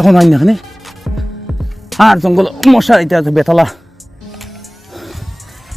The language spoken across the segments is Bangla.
দেখো নাই না? এখানে আর জঙ্গল মশা এটা আছে বেতলা।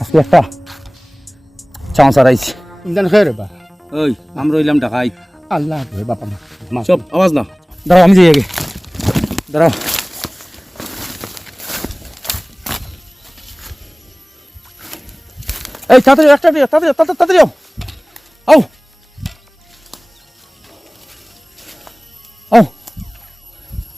আজকে একটা ইন্দান খেয়ে রে বা। ওই আমরা রইলাম ঢাকাই আল্লাহ রে বাবা মা। সব আওয়াজ না দাঁড়াও আমি যাই আগে। দাঁড়াও। এই তাড়াতাড়ি একটা তাড়াতাড়ি তাড়াতাড়ি আও।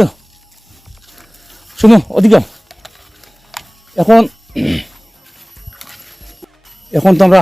যাও শুনো যাও। এখন এখন তো আমরা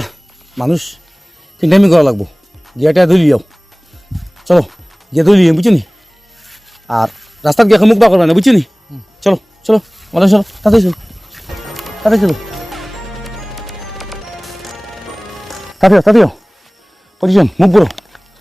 মানুষ তিনটামি করা লাগবো। গিয়াটা ধরি যাও। চলো গিয়ে ধরি বুঝছ নি আর রাস্তার গিয়ে মুখ বা করবে না বুঝছ চলো চলো, আমাদের চলো, তাড়াতাড়ি চলো তাড়াতাড়ি চলো। তাড়াতাড়ি যাও পজিশন, মুখ করো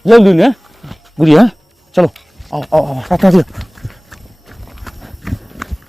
যাও দুই হ্যাঁ? ঘুরি হ্যাঁ? চলো, আও আও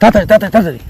তাড়াতাড়ি যাও। তাড়াতাড়ি তাড়াতাড়ি তাড়াতাড়ি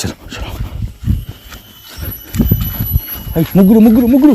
চলো চলো এই মুগুরু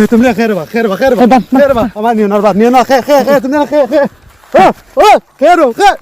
মুগুরু মুগুরু তুমি না খেয়ে রে বা খেয়ে রে বা খেয়ে রে বা এই বান, বান। খেয়ে রে বা আমার নিও না বা নিও না খেয়ে খেয়ে খেয়ে তুমি না খেয়ে খেয়ে ও ও খেয়ে রো খেয়ে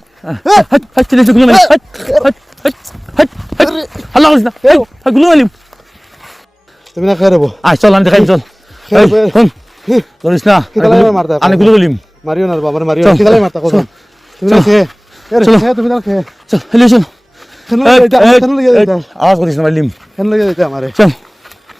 হাট হাট চলে গুলো মারি হাট হাট হাট হাট হাট আল্লাহ করিস না এই হাটগুলো মারি তুমি না খেয়ে রে বো আয় চল আমি দেখাই চল খেয়ে এই রে। শোন করিস না কিতা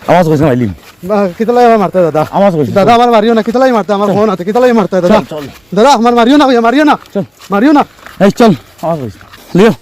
আমারে চল আওয়াজ করিস না মারলিম বা কিতা লাগে মারতে দাদা আওয়াজ করিস দাদা আমার মারিও না কিতা লাগে মারতে আমার ফোন আছে কিতা লাগে মারতে দাদা। দাদা আমার মারিও না ভাইয়া মারিও না চল। মারিও না এই চল করিস না লিও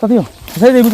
তাতেও সেই দেবি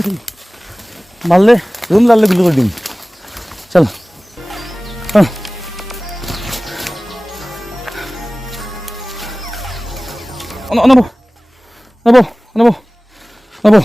মারলে রুম লাললে গুলো করে চল অন নবো নবো নবো নবো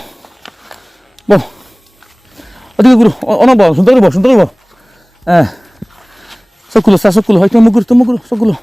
বো ওদিকে গুরু অনব সুন্দর বো সুন্দর বো হ্যাঁ সবগুলো স্যার সবগুলো হয়তো মুগুর তো মুগুর সবগুলো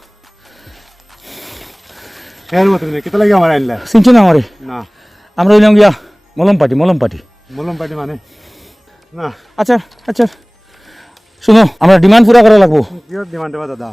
খেয়ে রে তুমি কিতা লাগে আমার আনলা? চিনছো না আমারে না। আমরা হইলাম গিয়া মলম পাটি মলম পাটি মলম পাটি মানে? না। আচ্ছা আচ্ছা। শুনো আমরা ডিমান্ড পুরা করা লাগবো। কিয় ডিমান্ড দেবা দাদা?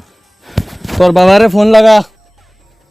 তোর বাবারে ফোন লাগা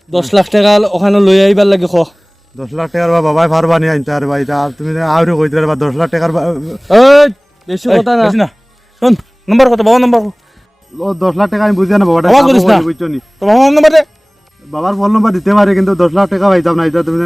দশ লাখ টাকা ওখানে লই আইবার লাগে খ। দশ লাখ টাকার বা বাবাই পারবা নি আনতে আর ভাই তুমি আউরে কইতে পারবা দশ লাখ টাকার বেশি কথা না। শোন নম্বর কত বাবা নম্বর দশ লাখ টাকা আমি বুঝি না বাবাটা। বুঝছ নি? তো বাবা নম্বর দে। বাবার ফোন নম্বর দিতে পারে কিন্তু দশ লাখ টাকা পাইতাম না এটা তুমি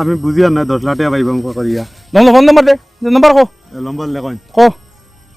আমি বুঝি আর না দশ লাখ টাকা পাইবাম করিয়া। নম্বর ফোন নম্বর দে। নম্বর কো। নম্বর লেখন কো।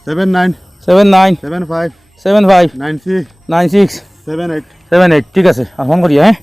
Seven nine seven nine seven five seven five nine six nine six seven eight seven eight ঠিক আছে আর ফোন করি হ্যাঁ?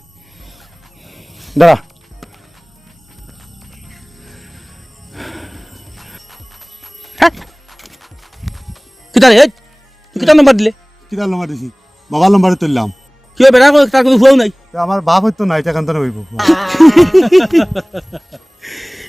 দাঁড়া। হ্যাঁ? কিতা রে কিতা নম্বর দিলে? কিতার নম্বর দিছি। বাবার নম্বরে তুললাম। কি বেড়া করে তার কোনো ফুয়াও নাই? তা আমার বাপ হয়তো নাই টাকা তো হইব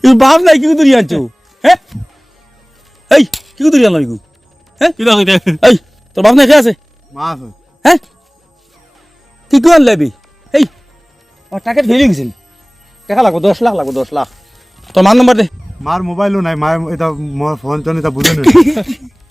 ইউ বাপ নাই কি করে আনছো? হ্যাঁ? এই কি করে আনলো ইগু হ্যাঁ? কিবা কইতে এই তোর বাপ নাই খেয়ে আছে? মা আছে। হ্যাঁ? তুই কি আনলাবি এই আমার টাকা ফেলে গেছেন টাকা লাগবো দশ লাখ লাগবো দশ লাখ। তোর মার নম্বর দে। মার মোবাইলও নাই মায়ের এটা মোর ফোন চলে এটা বুঝে নি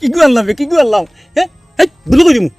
কি করে আনলাম? কি করে আনলাম হ্যাঁ এই দুলো করে দিমু।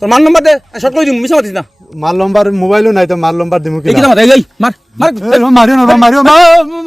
তোর মার নম্বর দে শর্ট করে দিমু মিশা মাতিস না। মার নম্বর মোবাইলও নাই তো মার নম্বর দিমু কি মাত এই মার মার মারিও না মারিও না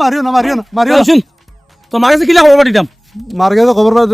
মারিও না মারিও না মারিও না শুন তোর মার কাছে কিলা খবর পাঠি দাম? মার কাছে খবর পাই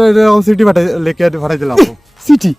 সিটি পাঠাই লেখে পাঠাই দিলাম। চিঠি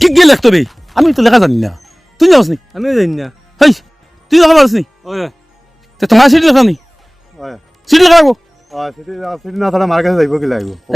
কি গিয়ে লিখতো বে আমি তো লেখা জানি না। তুই জানিস নি? আমি জানি না। হেই তুই লেখা পারিস নি? ওই তো তোমার চিঠি লেখা নি? হয় চিঠি লেখা রাখব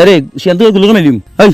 আরে শিয়ালগুলো মেলিম হেই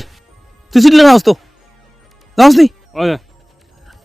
তুই চিঠি লেখা আসতো জানিস নি?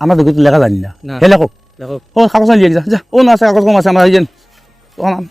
আমার তো লেখা জানি না। না। হে লেখো ও কাগজ আনিয়ে যা যা। ও না আছে কাগজ কম আছে আমার এই যেন।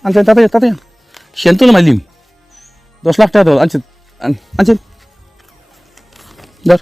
আনছেন তাতে তাতে। শিয়াল তো মারিলিম দশ লাখ টাকা দর আনছেন আনছেন ধর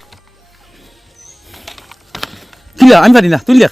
কিলা আমি পারি না তুই লেখ।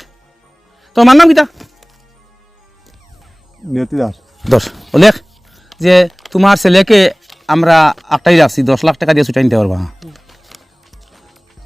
তোর মার নাম কিতা? নিয়তি দাস। দশ ও লেখ। যে তোমার ছেলেকে আমরা আটটাই রাখছি দশ লাখ টাকা দিয়ে ছুটাই নিতে পারবা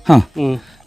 হ্যাঁ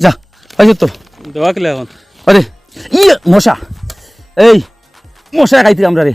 যা পাইছো তো। দেওয়া কিলা এখন? আরে ইয়ে মশা। এই মশা খাইতে আমরা রে।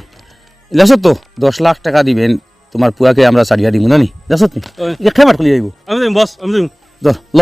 লেসত তো দশ লাখ টাকা দিবেন তোমার পুয়াকে আমরা সারিয়া দিব না নি লেসত নি ওই। খেমার খুলি যাইব আমি যাই বস আমি যাই ধর ল।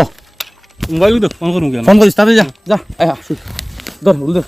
মোবাইল ফোন করুন ফোন করিস তাতে যা যা। ধর ধর।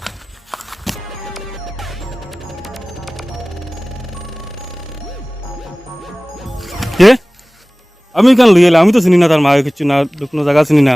আমি কেন লই এলাম আমি তো চিনি না তার মাকে কিছু না কোনো জায়গা চিনি না।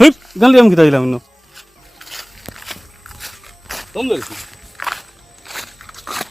হেই গান লিয়ে আমি কিতা দিলাম ইনো?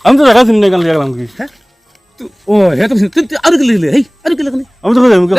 আমি তো জায়গা চিনি না গান লিয়ে গেলাম কি? ও হে তো তুই আরও হেই আরও আমি তো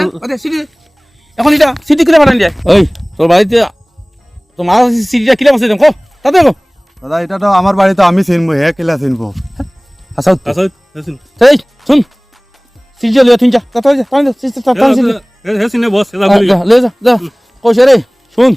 এখন এটা সিটি কিনে পাঠান যায় ওই তোর বাড়িতে তোমার সিটিটা কিনে বসে দেন কো? তাতে কো? দাদা এটা তো আমার বাড়িতে আমি চিনবো হে কিলা চিনবো। আচ্ছা শুন এই শুন। তাতে যা তাতে সিটি তাতে সিটি হে সিনে বস এটা আহ, বলি যা, লে যা যা কইছে রে শুন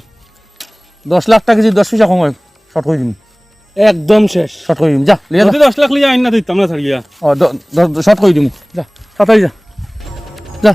দশ লাখ টাকা যদি দশ পয়সা কম হয় শর্ট করে দিম একদম শেষ। শর্ট করে দিম যা লিয়ে যা। যদি দশ লাখ লিয়ে আইন না দিতাম না ছাড়িয়া ও শর্ট করে দিম যা তাড়াতাড়ি যা। যা।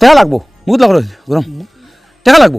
টাকা লাগবো বহুত লাগল গরম। টাকা লাগবো।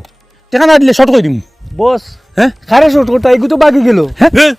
টাকা না দিলে শর্ট করে দিম বস হ্যাঁ? খারে শর্ট করতে এগু তো বাকি গেল। হ্যাঁ?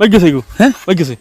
বাকি গেছে এগু হ্যাঁ? বাকি গেছে।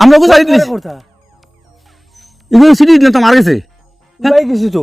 আমরা চাই দিলি এগুলো সিটি দিলাম তো মার গেছে বাকি গেছে তো।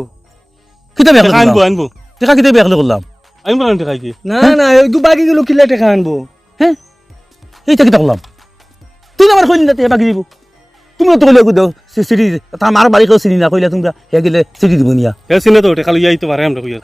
কিতা টাকা আনব আনব। টাকা কিতা বেয়া করলাম? টাকা কি? না না এগু বাকি গেল কিলা টাকা আনব। হ্যাঁ? এইটা কিতা করলাম? তুই আমার কইলি না তে বাকি দিব? তুমি তো কইলে দাও সিটি তার মার বাড়ি কেউ চিনি না কইলে তোমরা হে গেলে সিটি দিব নিয়া। হে সিনে তো টাকা লিয়ে আইতে পারে আমরা কইয়া।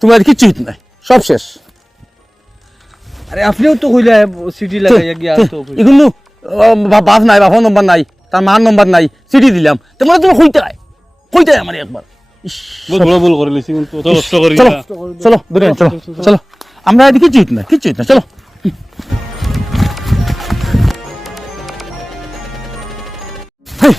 তোমার কিচ্ছু হিত নাই। সব শেষ। আরে আপনিও তো কইলা সিটি লাগাইয়া গিয়া তো এগুলো বাপ নাই বাপর নম্বর নাই তার মার নম্বর নাই সিটি দিলাম। তোমরা তুমি কইতে আয় কইতে আয় আমার একবার। চলো চলো চলো চলো আমরা এদিকে কিচ্ছু না কিচ্ছু না চলো।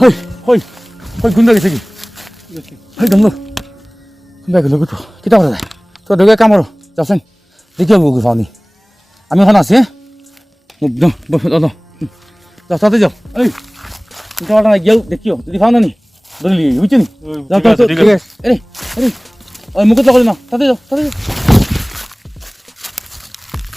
হেই, হই হই গুন্ডা গেছে কি? হেই দমলো গুন্ডা গেল তো কিতা করা যায় তো দেখে কামড় যাচ্ছেন দেখি আমি ওকে পাওনি আমি এখন আছি হ্যাঁ দাও, দাও। তাতে যাও চিন্তা ভাবনা নাই গিয়েও দেখিও যদি পাও না লিয়ে বুঝছি নি ওই, যাও ঠিক আছে, তো ঠিক ঠিক আছে। আছে আরে আরে ওই মুকুট করে না তাতে যাও তাতে যাও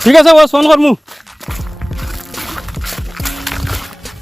ঠিক আছে বস ফোন করমু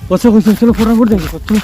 বসে কইছে চলো ফটাফট দেখো চলো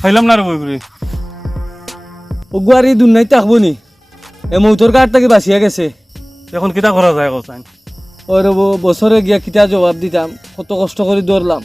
খাইলাম না রে বই করে ওগু আর এই দুনিয়ায় থাকব নি। এ মৌতর কাঠ থেকে বাঁচিয়া গেছে। এখন কিতা করা যায় কোসাইন ওই রব বছরে গিয়া কিতা জবাব দিতাম কত কষ্ট করে দৌড়লাম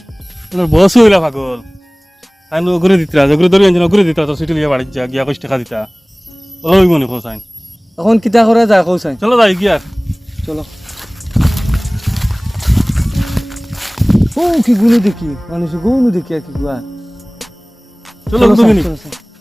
তোর বস হইলা পাগল তাই নো ঘুরে দিতরা ঘুরে ধরে আনছিল ঘুরে দিতা তো সিটি লিয়ে বাড়ি যা গিয়া কষ্ট টাকা দিতা। ওই মনে কোসাইন এখন কিতা করা যায় কৌসাই চলো যাই গিয়া। চলো। ও কি গুলো দেখি মানুষগুলো দেখি আর কি গুয়া চলো তুমি নি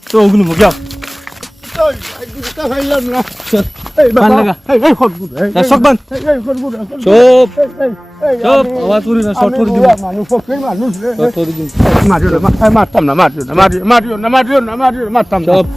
তো ওগুলো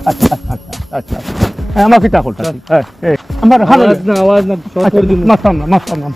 আচ্ছা আচ্ছা আচ্ছা আমার কিতা করতে আমার আওয়াজ না আওয়াজ না দিব মারতাম না মারতাম না।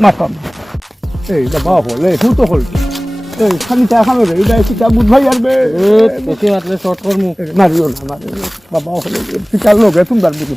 মারতাম না। এই বাবা হল হুতো হল খালি চা খাবে রে এটা কিতা বুঝ ভাই আরবে ওকে মাত্র শর্ট মারিও না মারিও বাবা হল কিতা লোক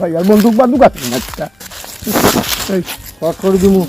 ভাই আর বন্দুক বান্দুক আছে না শর্ট করে দিমু।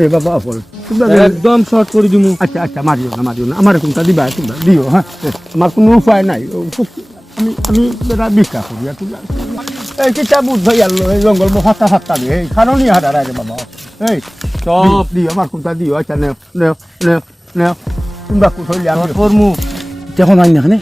রে বাবা হল একদম শর্ট করে দিমু। আচ্ছা আচ্ছা মারিও না মারিও না। আমার কোনটা দিবা তোমরা দিও হ্যাঁ? আমার কোনো উপায় নাই। আমি আমি বেটা ভিক্ষা করি আর এই কিতা বুঝ ভাই আল্লো এই জঙ্গল মো হাতা হাতা দে এই খারণি হারা রে বাবা। এই সব দিও আমার কোনটা দিও। আচ্ছা নেও নেও। নেও তোমরা কোথায় আমি শর্ট করমু দেখো না? এখানে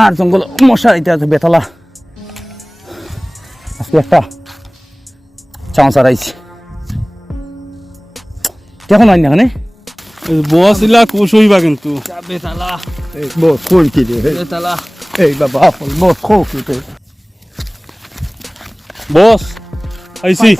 আর জঙ্গল মশা এটা তো বেতলা। আজকে একটা চাঁচার আইছি দেখো নাই না? এখানে বস ইলা খুশ হইবা কিন্তু। বেতালা। বস কোন কি রে বেতালা। এই বাবা হল বস খো কি রে বস আইসি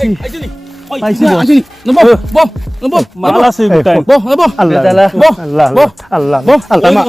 পাইছি, boss. নব বহ নব মাল আছে গোটাই বহ নব আল্লাহ দাদা। আল্লাহ আল্লাহ আল্লাহ আল্লাহ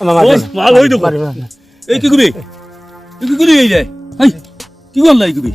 আল্লাহ বস, মাল ওই দেখো এই কি কবি এই কি করি এই যায় হাই কি করলা এই কবি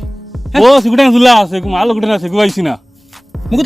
বস গোটাই জুলা আছে মাল গোটাই আছে গুয়াইছি না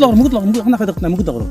লাগো মুকুত লাগো মুকুত খানা খাই না লাগো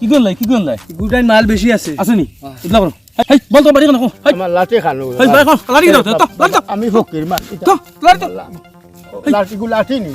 কি করলাই কি করলাই গুটাইন মাল বেশি আছে আছে নি উঠলা করো হাই বল তো বাড়ি কেন হাই আমার লাঠি খানো হাই বাড়ি কর লাড়ি দাও তো লাড়ি দাও আমি ফকির তো লাড়ি দাও লাঠি গু লাঠি নি।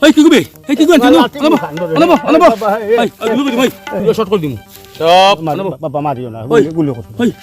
হাই কি কবি হাই কি করছেন লাঠি আনব খানো রে। আনব আনব। বাবা, এই, হাই গুলো করি ভাই গুলো শর্ট করে দিমু। সব বাবা মারিও না ওই। করিও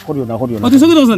করিও না করিও না। তুই সঙ্গে দোস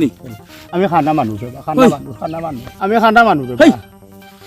আমি খানা মানুষ খানা মানুষ খানা মানুষ। আমি খানা মানুষ বাবা।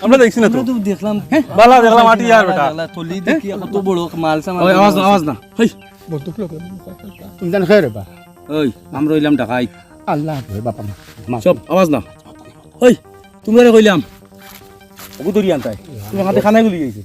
আমরা দেখছি না তো। দেখলাম। বালা দেখলাম মাটি আর বেটা। তলি দেখি কত বড় মাল সামাল আওয়াজ না আওয়াজ না। হাই তুমি জান খেয়ে বা? ওই আমরা হইলাম ঢাকাই। আল্লাহ বাবা মা মা। সব আওয়াজ না। ওই তোমরা কইলাম। ওগু দরি আনতাই তুমি হাতে খানাই গুলি গেছে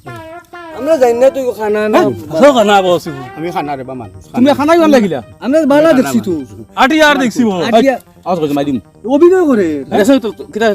আমরা জানি না তুই খানা না হোক না বস আমি খানা রে বা মানুষ তুমি খানাই গান লাগিলা? আমরা ভালো দেখছি তো। আটি আর দেখছি বস আটিয়া আওয়াজ করছে মাই দিম। অভিনয় করে দেখছেন তো কিটা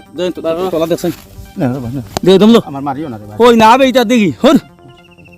তোলা দেখছেন না না। দে দমলো আমার মারিও না রে বা। ওই না বে এটা দেখি। হর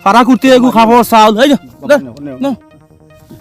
ফারা করতে এগু খাব চাউল। যা দে, না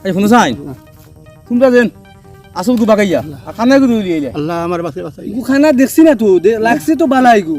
এই শুনে চাই তোমরা যেন? আসল গু বাগাইয়া। আর খানাই গু আল্লাহ আমার বাসে বাসে ইগু খানা দেখছি না তো দে- লাগছে তো বালা ইগু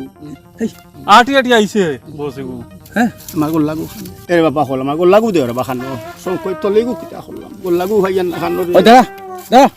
আটি আটি আইছে। বস এগু হ্যাঁ? আমার গোল লাগু এ বাবা হল আমার গোল লাগু দে রে বা খানো। সব কই তলে গু কিটা হলাম গোল লাগু ভাইয়া না খানো রে। দাঁড়া দাঁড়া।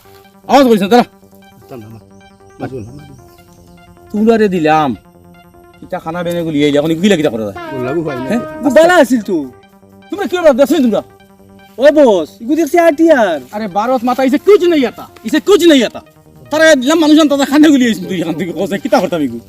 আওয়াজ করিস মারিও তোমরা রে দিলাম। কিটা খানা বেনে গুলি এই এখন গিলা কিটা করে গোল লাগু ভাই না। হ্যাঁ? বালা আছিল তো। তোমরা কি দেখছেন তোমরা? ও বস ইগু দেখছি আটিয়ার আরে। ভারত মাতা ইসে কুছ নেই আতা ইসে কুছ নেই আতা। তারা দিলাম মানুষ তাদের খান্ডে গুলি আইছিল তুই এখান থেকে কোসে কিতা করতাম ইগু?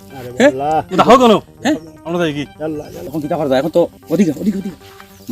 হ্যাঁ? এটা হোক হ্যাঁ? আমরা যাই কি? আল্লাহ এখন কিতা করা যায়? এখন তো ওদিকে ওদিকে ওদিকে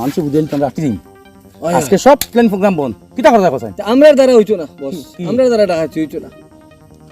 মানুষ বুঝেল তোমরা রাখতে দিন আজকে সব প্ল্যান প্রোগ্রাম বন্ধ। কিতা করা যায় কোসাই আমরা দ্বারা হইতো না বস? আমরা দ্বারা ডাকাতি হইতো না।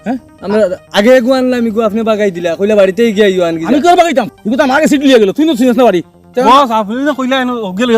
হ্যাঁ? আমরা আগে এগু আনলাম ইগু আপনি বাগাই দিলা। কইলা বাড়িতেই গিয়া ইউ আনগি আমি কর বাগাইতাম? ইগু তো আমাকে সিট লিয়ে গেল। তুই তো চিনিস না বাড়ি। বস আপনি না কইলা গেল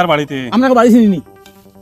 তার বাড়িতে। আমরা বাড়ি চিনি নি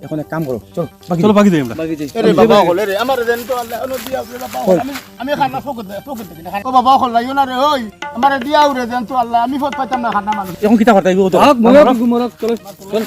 এখন এক কাম করো চল বাকি চলো বাকি যাই আমরা। বাকি যাই বাবা হলে রে আমার দেন তো আল্লাহ ono দিয়া রে বাবা আমি আমি খানা ফকত ফকত দে খানা ও বাবা হল লাইও না রে ওই। আমার দিয়া রে দেন তো আল্লাহ আমি ফত পাইতাম না খানা মানুষ এখন কিতা করতে তো মরক মরক। মরক চলো চল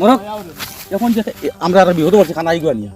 মরক। এখন যে আমরা আর বিহত বলছি খানা ইগু আনিয়া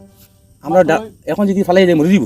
আমরা এখন যদি ফালাই যাই মরে দিব।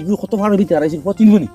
ইগু কত ভাড়া ভিতরে আড়াইছি কত চিনব নি?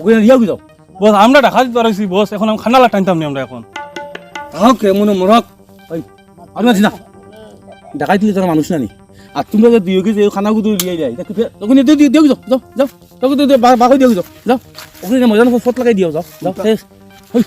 ওকে দিয়াও যাও বস আমরা ঢাকা দিতে পারছি বস। এখন আমি খানা টানতাম নি আমরা এখন। তাও কেমন মরক? ওই আমি আছি না। দেখাই দিলে তোরা মানুষ না নি? আর তোমরা যে দিও যে খানা গুলো লিয়ে যায় তখন দিও দিও দিও যাও যাও যাও। তখন দিও দিও বাঘ দিও যাও যাও। ওখানে মজা না ফট লাগাই দিও যাও যাও। হই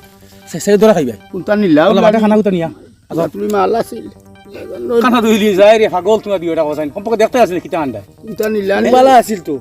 শেষ ধরা খাইবাই। কোনটা নিলা? ওলা বাটা খানা গুলো নিয়া। আচ্ছা। তুমি মাল আছিল। খানা ধুই লিয়ে যায় রে পাগল তোমরা দিও এটা কথা সম্পর্কে দেখতে আসলে কিটা আন্ডায় কোনটা নিলা বালা আছিল তো?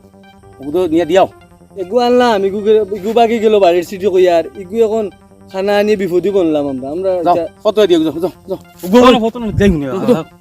ওগুলো নিয়ে দিয়াও। এগু আনলাম ইগু গে- ইগু বাকি গেল বাড়ির সিটি কইয়ার ইগু এখন খানা আনিয়ে বিপদি বললাম আমরা। আমরা এটা- দিও যাও যাও যাও। ফটো আট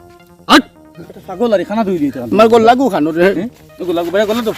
পাগল আর খানা ধুই দিতে আমার গোল লাগু খানো রে। বেড়া করলে তো।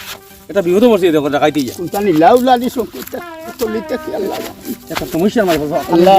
এটা বিহত বসে দেখো দেখাইতে যা কোনটা নিলা উলা দি সংকট কি আল্লাহ। একটা সমস্যা আমার আল্লাহ।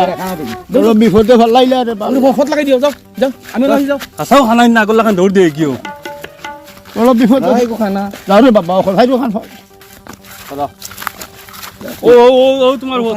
বড় বিপদে ভালো রে বাবা। আমি ফট লাগাই দিও যাও যাও আমি লাগি যাও। আসাও খানা না আগর লাগান দিয়ে গিয়েও বড় বিপদে ইগু খানা। যাও রে বাবা হল ভাই খান ও ও ও ও তোমার ও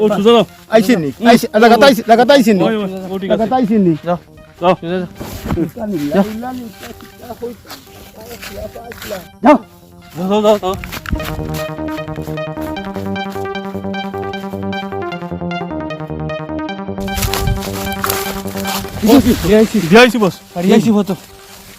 ও সুজা দাও আইছিন নি আইছি লাগাত আইছি লাগাত আইছিন নি ওই ওই, ও ঠিক আছে। লাগাত আইছিন নি যাও যাও যাও যাও যাও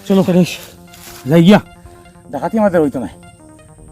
চলো যাই গিয়া ডাকাতি আমাদের হইতো নাই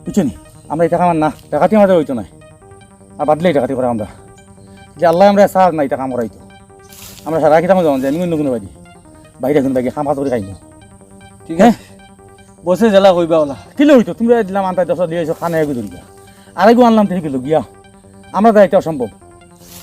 বুঝছ নি আমরা এই টাকা আমার না ডাকাতি আমাদের হইতো নাই আর ডাকাতি করা আমরা যে আল্লাহ আমরা সার নাই টাকা আমরা হইতো আমরা সারা কিতাম যাওয়া যায় অন্য কোনো বাড়ি বাইরে এখন বাকি খাম হাত করে ঠিক আছে। বসে জেলা কইবা ওলা। কিলো হইতো? তুমি দিলাম আনতে দশ দিয়ে খানা এগু ধরি গিয়া আরেকু আনলাম থেকে কিলো গিয়া। আমরা যাই এটা অসম্ভব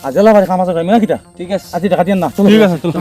আর জেলা বাড়ি খাম হাত খাইমি না কিটা ঠিক আছে। আজি ডাকাতি আন না চলো। ঠিক আছে চলো।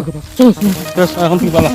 এখন তুমি পালা